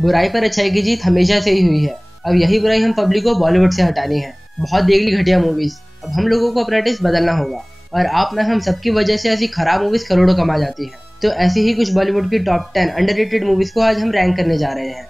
बुराई पर अच्छाई की जीत हमेशा से ही हुई है। अब यही बुराई हम पब्लिक को बॉलीवुड से हटानी है। बहुत देख ली घटिया मूवीज़ अब हम लोगों को अपना टेस्ट बदलना होगा। और आप में हम सबकी वजह से ऐसी खराब मूवीज़ करोड़ों कमा जाती है। तो ऐसी ही कुछ बॉलीवुड की टॉप टेन अंडर मूवीज़ को आज हम रैंक करने जा रहे हैं।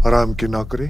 हराम की नौकरी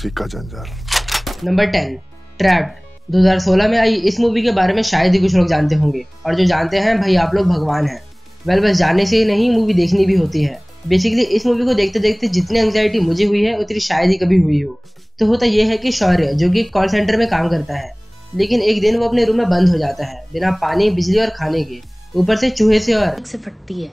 ठीक का जंजाल नंबर टेन ट्रैप्ड 2016 में आई इस मूवी के बारे में शायद ही कुछ लोग जानते होंगे। और जो जानते हैं भाई आप लोग भगवान हैं। वेल बस जाने से ही नहीं मूवी देखनी भी होती है। बेसिकली इस मूवी को देखते देखते जितनी एंगजाइटी मुझे हुई है उतनी शायद ही कभी हुई हो। तो होता यह है कि शौर्य जो कि कॉल सेंटर में काम करता है लेकिन एक दिन वो अपने रूम में बंद हो जाता है बिना पानी बिजली और खाने के। ऊपर से चूहे से और। से फटती है।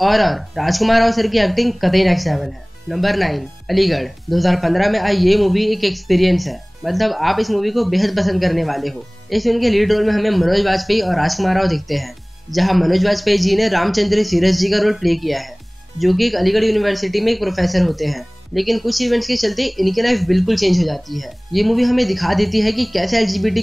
और और राजकुमार राव सर की एक्टिंग कतई नेक्स्ट लेवल है। नंबर नाइन अलीगढ़ 2015 में आई ये मूवी एक एक्सपीरियंस है। मतलब आप इस मूवी को बेहद पसंद करने वाले हो। इस फ़िल्म के लीड रोल में हमें मनोज वाजपेयी और राजकुमार राव दिखते हैं। जहाँ मनोज वाजपेयी जी ने रामचंद्र सीरस जी का रोल प्ले किया है, जो कि अलीगढ़ यूनिवर्सिटी में एक प्रोफेसर होते हैं। लेकिन कुछ इवेंट्स के चलते इनकी लाइफ बिल्कुल चेंज हो जाती है। ये मूवी हमें दिखा देती है कि कैसे एल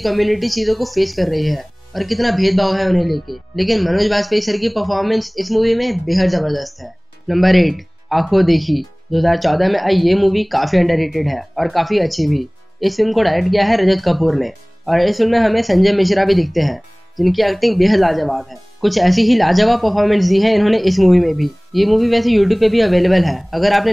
कम्युनिटी चीज़ों को फेस कर रही है और कितना भेदभाव है उन्हें लेके। लेकिन मनोज वाजपेयी सर की परफॉर्मेंस इस मूवी में बेहद ज़बरदस्त है। नंबर एट आँखों देखी। 2014 में आई ये मूवी काफ़ी अंडररेटेड है और काफ़ी अच्छी भी। इस फ़िल्म को डायरेक्ट किया है रजत कपूर ने और इस फ़िल्म में हमें संजय मिश्रा भी दिखते हैं। जिनकी एक्टिंग बेहद लाजवाब है। कुछ ऐसी ही लाजवाब परफॉर्मेंस दी है इन्होंने इस मूवी में भी। ये मूवी वैसे यूट्यूब पे भी अवेलेबल है। अगर आपने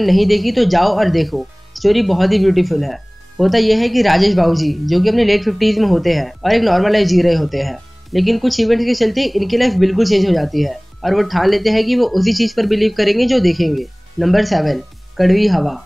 नहीं देखी तो जाओ और देखो। स्टोरी बहुत ही ब्यूटीफुल है। होता यह है कि राजेश बाबू जी जो कि अपने लेट फिफ्टीज में होते हैं और एक नॉर्मल लाइफ जी रहे होते हैं, लेकिन कुछ इवेंट्स के चलते इनकी लाइफ बिल्कुल चेंज हो जाती है और वो ठान लेते हैं कि वो उसी चीज़ पर बिलीव करेंगे जो देखेंगे। नंबर सेवन कड़वी हवा।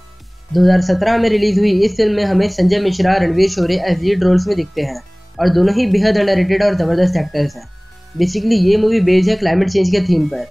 2017 में रिलीज़ हुई इस फ़िल्म में हमें Sanjay Mishra, Ranvir Shorey as lead roles में दिखते हैं। और दोनों ही बेहद अंडररेटेड और ज़बरदस्त एक्टर्स हैं। बेसिकली ये मूवी बेस्ड है क्लाइमेट चेंज के थीम पर।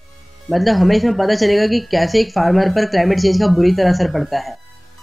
मतलब हमें इसमें पता चलेगा कि कैसे एक फार्मर पर क्लाइमेट चेंज का बुरी तरह असर पड़ता है।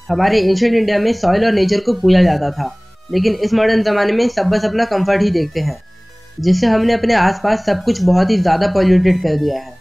हमारे एंशियंट इंडिया में सॉइल और नेचर को पूजा जाता था, लेकिन इस मॉडर्न ज़माने में सब बस अपना कंफर्ट ही देखते हैं, जिससे हमने अपने आसपास सब कुछ बहुत ही ज़्यादा पॉल्यूटेड कर दिया है।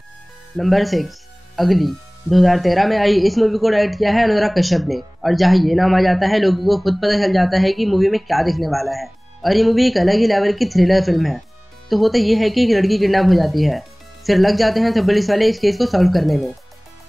नंबर सिक्स अगली। 2013 में आई इस मूवी को डायरेक्ट किया है अनुराग कश्यप ने, और जहाँ ये नाम आ जाता है, लोगों को खुद पता चल जाता है कि मूवी में क्या दिखने वाला है। और ये मूवी एक अलग ही लेवल की थ्रिलर फ़िल्म है। तो होता यह है कि एक लड़की किडनैप हो जाती है। फिर लग जाते हैं सब पुलिस वाले इस केस को सॉल्व करने में।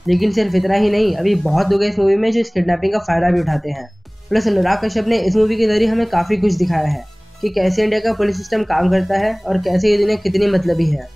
लेकिन सिर्फ़ इतना ही नहीं, अभी बहुत लोग इस मूवी में जो इस किडनैपिंग का फ़ायदा भी उठाते हैं। प्लस अनुराग कश्यप ने इस मूवी के ज़रिए हमें काफ़ी कुछ दिखाया है कि कैसे इंडिया का पुलिस सिस्टम काम करता है और कैसे ये दुनिया कितनी मतलबी है।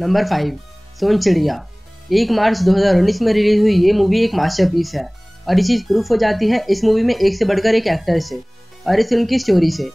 नंबर फाइव सोन चिड़िया। एक मार्च 2019 में रिलीज़ हुई ये मूवी एक मास्टरपीस है। और ये चीज़ प्रूफ हो जाती है इस मूवी में एक से बढ़कर एक एक्टर से और इस फ़िल्म की स्टोरी से।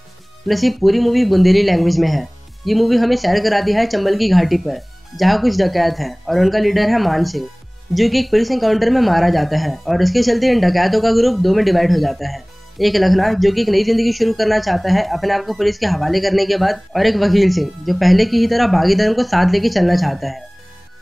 प्लस ये पूरी मूवी बुंदेली लैंग्वेज में है। ये मूवी हमें सैर कराती है चंबल की घाटी पर, जहाँ कुछ डकैत हैं और उनका लीडर है मान सिंह, जो कि एक पुलिस एनकाउंटर में मारा जाता है और इसके चलते इन डकैतों का ग्रुप दो में डिवाइड हो जाता है। एक लखना जो कि एक नई ज़िंदगी शुरू करना चाहता है, अपने आप को पुलिस के हवाले करने के बाद, और एक वकील सिंह, जो पहले की ही तरह बागी धर्म को साथ लेके चलना चाहता है।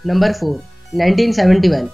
नंबर फोर 1971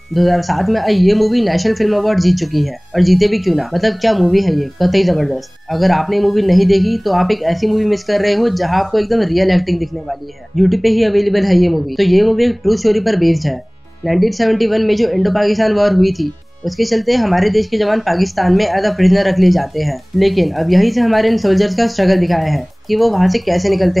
2007 में ये मूवी नेशनल फ़िल्म अवार्ड जीत चुकी है। और जीते भी क्यों ना? मतलब क्या मूवी है ये? कतई ज़बरदस्त। अगर आपने मूवी नहीं देखी तो आप एक ऐसी मूवी मिस कर रहे हो, जहाँ आपको एकदम रियल एक्टिंग दिखने वाली है। यूट्यूब पे ही अवेलेबल है ये मूवी तो ये मूवी एक ट्रू स्टोरी पर बेस्ड है। 1971 में जो इंडो पाकिस्तान वॉर हुई थी, उसके चलते हमारे देश के जवान पाकिस्तान में एज अ प्रिजनर रख लिए जाते हैं। लेकिन अब यही से हमारे इन सोल्जर्स का स्ट्रगल दिखाया है कि वो वहाँ से कैसे निकलते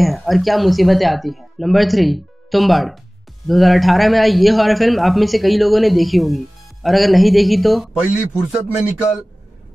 हैं और क्या मुसीबतें आती है। नंबर थ्री तुम्बाड़ 2018 में आई ये हॉरर फ़िल्म आप में से कई लोगों ने देखी होगी। और अगर नहीं देखी तो? पहली फुर्सत में निकल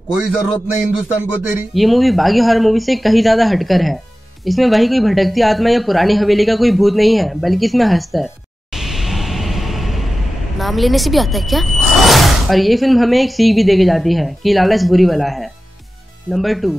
कोई ज़रूरत नहीं हिंदुस्तान को तेरी। ये मूवी बाकी हॉरर मूवी से कहीं ज़्यादा हटकर है। इसमें वही कोई भटकती आत्मा या पुरानी हवेली का कोई भूत नहीं है बल्कि इसमें हस्तर नाम लेने से भी आता है क्या? और ये फ़िल्म हमें एक सीख भी देके जाती है कि लालच बुरी वाला है। नंबर टू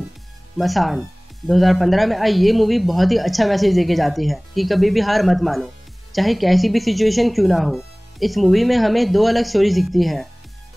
मसान। 2015 में आई ये मूवी बहुत ही अच्छा मैसेज देके जाती है कि कभी भी हार मत मानो। चाहे कैसी भी सिचुएशन क्यों ना हो, इस मूवी में हमें दो अलग स्टोरी दिखती है।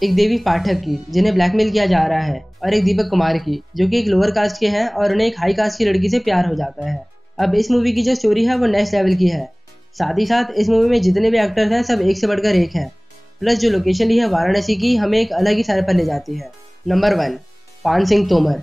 एक देवी पाठक की, जिन्हें ब्लैकमेल किया जा रहा है, और एक दीपक कुमार की, जो कि एक लोअर कास्ट के हैं और उन्हें एक हाई कास्ट की लड़की से प्यार हो जाता है। अब इस मूवी की जो स्टोरी है, वो नेक्स्ट लेवल की है। साथ ही साथ, इस मूवी में जितने भी एक्टर्स हैं, सब एक से बढ़कर एक है। प्लस जो लोकेशन ली है वाराणसी की, हमें एक अलग ही सर पर ले जाती है। नंबर वन पान सिंह तोमर।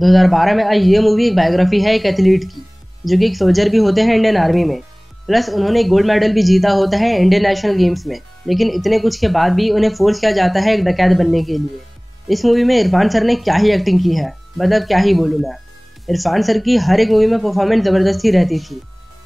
2012 में आई ये मूवी एक बायोग्राफी है एक एथलीट की, जो कि एक सोल्जर भी होते हैं इंडियन आर्मी में। प्लस उन्होंने गोल्ड मेडल भी जीता होता है इंडियन नेशनल गेम्स में, लेकिन इतने कुछ के बाद भी उन्हें फोर्स किया जाता है एक डकैत बनने के लिए। इस मूवी में इरफान सर ने क्या ही एक्टिंग की है? मतलब क्या ही बोलूँ मैं? इरफान सर की हर एक मूवी में परफॉर्मेंस ज़बरदस्त रहती थी।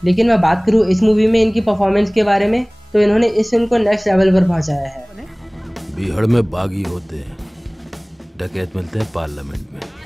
लेकिन मैं बात करूँ इस मूवी में इनकी परफॉर्मेंस के बारे में तो इन्होंने इस फ़िल्म को नेक्स्ट लेवल पर पहुँचाया है। बीहड़ में बागी होते हैं। डकैत मिलते हैं पार्लियामेंट में।